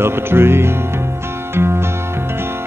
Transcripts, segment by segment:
a tree,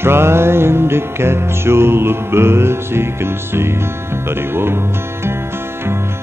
trying to catch all the birds he can see, but he won't.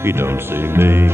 He don't see me.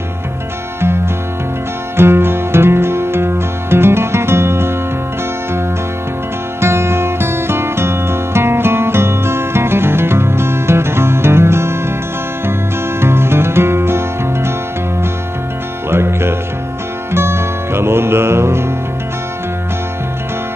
Black cat, come on down.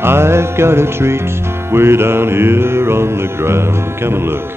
I've got a treat way down here on the ground. Come and look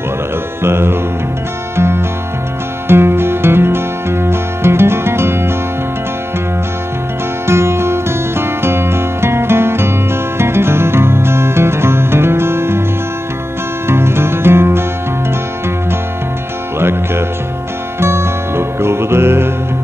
what I have found. Black cat, look over there.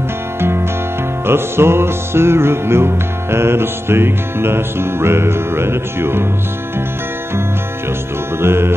A saucer of milk and a steak, nice and rare, and it's yours. Just over there.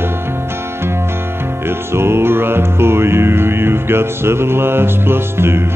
It's alright for you, you've got seven lives plus two.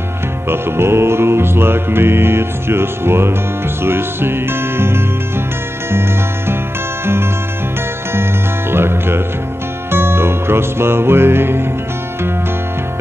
But the mortals like me, it's just one, so you see. Black cat, don't cross my way.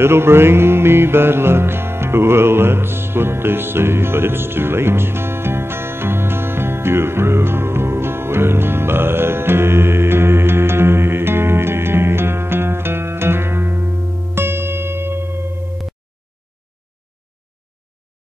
It'll bring me bad luck. Well, that's what they say, but it's too late. You've ruined.